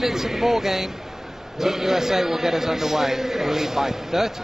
minutes in the ball game. Team USA will get us underway. They lead by 30.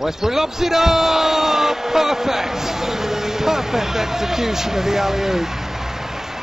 Westbrook lobs it up! Perfect! Perfect execution of the alley-oop.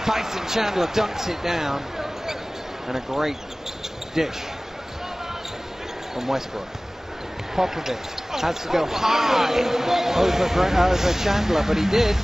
Tyson Chandler dunks it down. And a great dish from Westbrook. Popovich has to go high over, over Chandler, but he did.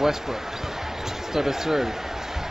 Westbrook stutters through,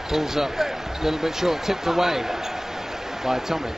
pulls up a little bit short, tipped away by Tomic.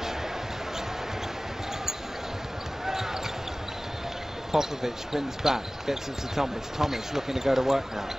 Popovich spins back, gets into Tomic. Tomic looking to go to work now.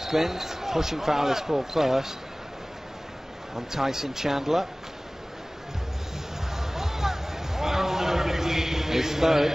Spins, pushing foul is called first on Tyson Chandler. His third.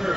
He's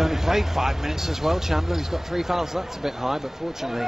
only played five minutes as well, Chandler. He's got three fouls. That's a bit high, but fortunately,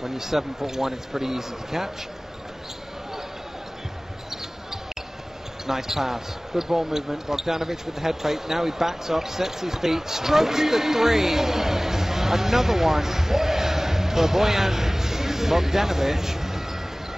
when you're seven foot one, it's pretty easy to catch. Nice pass. Good ball movement. Bogdanovic with the head fake. Now he backs up, sets his feet, strokes the three. Another one for Bojan Bogdanovic.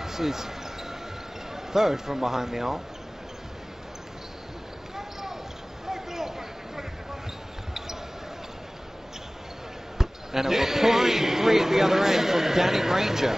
This is third from behind the arc. And a replying three at the other end from Danny Granger.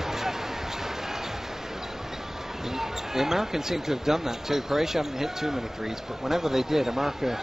The Americans seem to have done that too. Croatia haven't hit too many threes, but whenever they did, America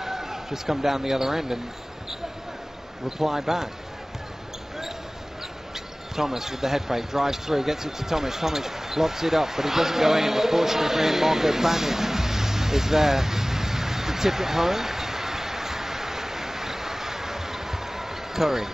just come down the other end and reply back. Tomas with the head fake, drives through, gets it to Tomas. Tomas lobs it up, but it doesn't go in. Unfortunately, Marko Banic is there to tip it home. Curry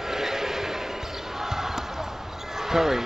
Curry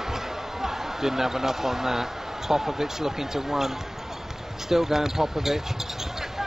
didn't have enough on that. Popovich looking to run. Still going Popovich.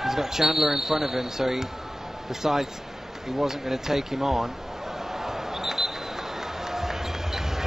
He's got Chandler in front of him, so he decides he wasn't going to take him on.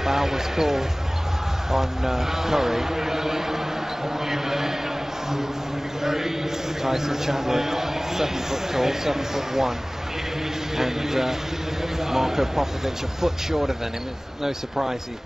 Foul was called on uh, Curry. Tyson Chandler, seven foot tall, seven foot one and uh, Marko Popovich a foot shorter than him. No surprise he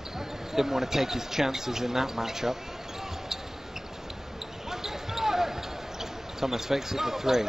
didn't want to take his chances in that matchup. Tomas fakes it for three.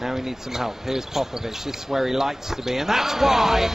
Now he needs some help. Here's Popovich. This is where he likes to be, and that's why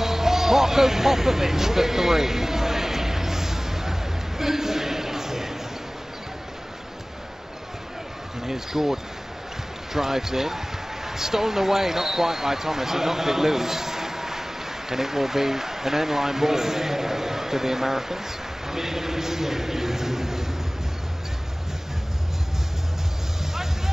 Marko Popovich for three. And here's Gordon. Drives in. Stolen away, not quite by Tomas. He knocked it loose. And it will be an end line ball to the Americans.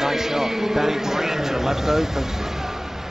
Nice shot. Danny Granger left open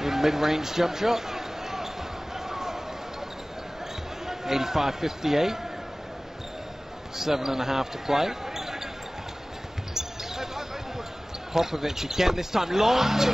in mid-range jump shot. 85-58. Seven and a half to play. Popovich again, this time long two.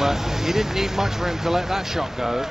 But he didn't need much room to let that shot go.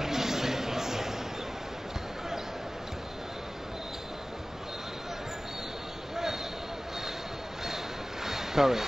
Curry.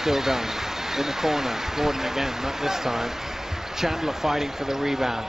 Still going. In the corner. Gordon again, not this time. Chandler fighting for the rebound.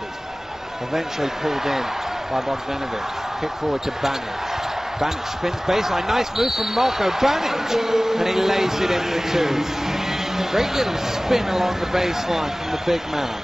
Eventually pulled in by Bogdanovic. Kick forward to Banic. Banic spins baseline. Nice move from Marko Banic. And he lays it in for two. Great little spin along the baseline from the big man.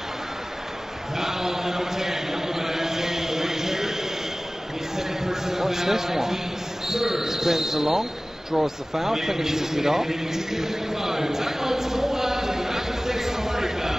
What's this one? Spins along, draws the foul, finishes it off.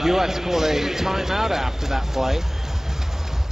US call a timeout after that play.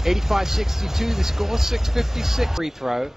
85-62 the score, 6.56 free throw.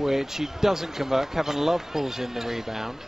Which he doesn't convert. Kevin Love pulls in the rebound.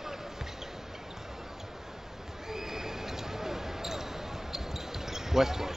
Westbrook.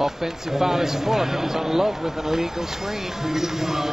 Offensive foul is full. I think he's on Love with an illegal screen.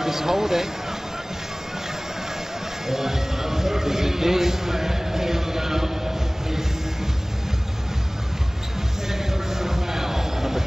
is holding. Number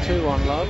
two on love.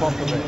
Popovic.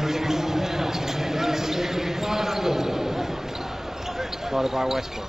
It by Westbrook.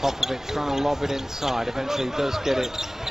Popovic trying to lob it inside. Eventually does get it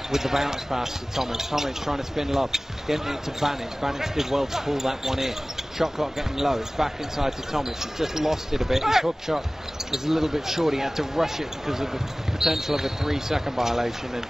with the bounce pass to Tomas. Tomas trying to spin love. Getting it to Banic. Banic did well to pull that one in. Shot clock getting low. It's back inside to Tomas. He's just lost it a bit. His hook shot was a little bit short. He had to rush it because of the potential of a three second violation. And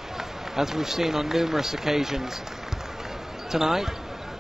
as we've seen on numerous occasions tonight,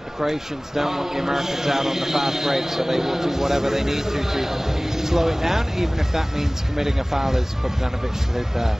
the Croatians don't want the Americans out on the fast break, so they will do whatever they need to to slow it down, even if that means committing a foul as Bogdanovic did there.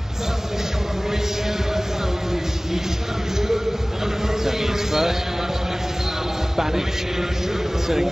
Banic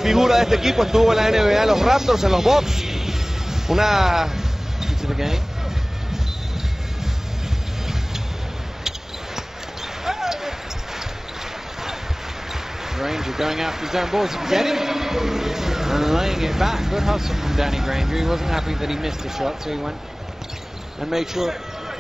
Figura de este equipo estuvo en la NBA, los Raptors, en los Bucks. Una into the game. Granger going after his own balls, getting and laying it back. Good hustle from Danny Granger. He wasn't happy that he missed a shot, so he went and made sure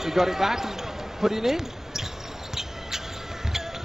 he got it back and put it in.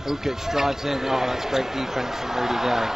Ukic drives in. Oh, that's great defense from Rudy Gay.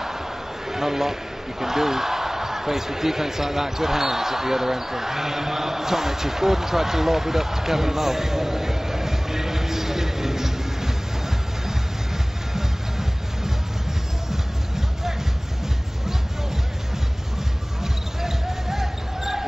Not a lot you can do faced with defense like that. Good hands at the other end from Tomic. If Gordon tried to lob it up to Kevin Love.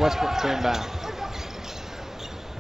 Westbrook turned back.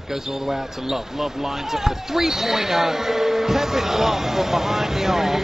Goes all the way out to Love. Love lines up the three-pointer. Kevin Love from behind the arc.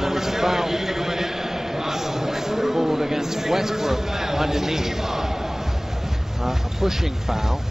There was a foul called against Westbrook underneath. Uh, a pushing foul.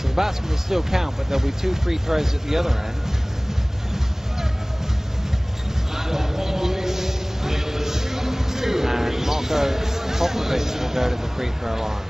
So the basket will still count, but there'll be two free throws at the other end. And Marko Popovic will go to the free throw line.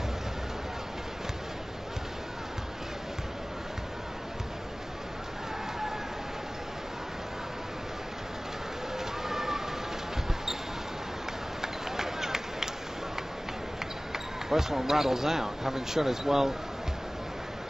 First one rattles out, having shot as well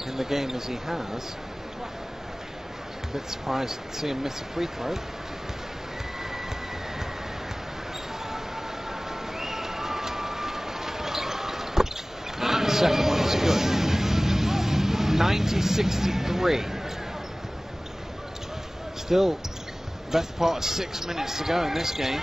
in the game as he has. A bit surprised to see him miss a free throw. And the second one is good. 90-63. Still, best part of six minutes to go in this game.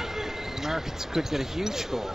Americans could get a huge score.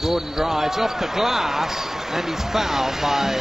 Gordon drives off the glass and he's fouled by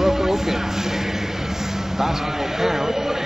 Roko Ukic. Basketball count.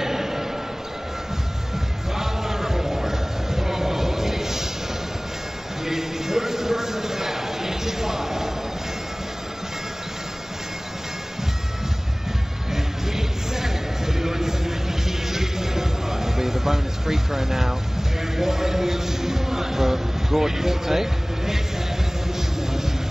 Will free throw now for Gordon to take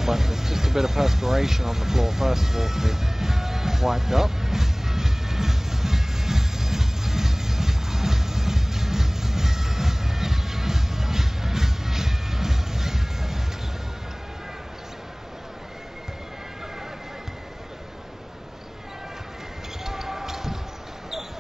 but there's just a bit of perspiration on the floor first of all to be wiped up.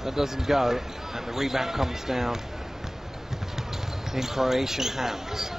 That doesn't go, and the rebound comes down in Croatian hands.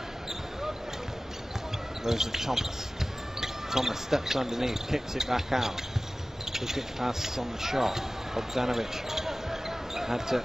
Those are Tomas. Tomas steps underneath, kicks it back out. Ukic passes on the shot. Bogdanovic had to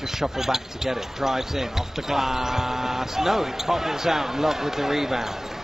just shuffle back to get it. Drives in, off the glass. No, it popples out. Love with the rebound.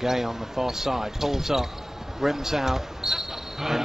Gay on the far side, pulls up, rims out, and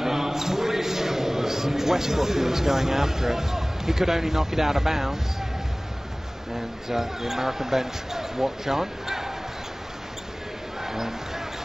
Westbrook who was going after it. He could only knock it out of bounds, and uh, the American bench watch on. And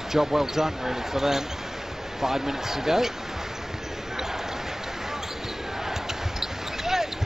job well done, really, for them. Five minutes to go.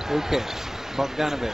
Ukic, Bogdanovic.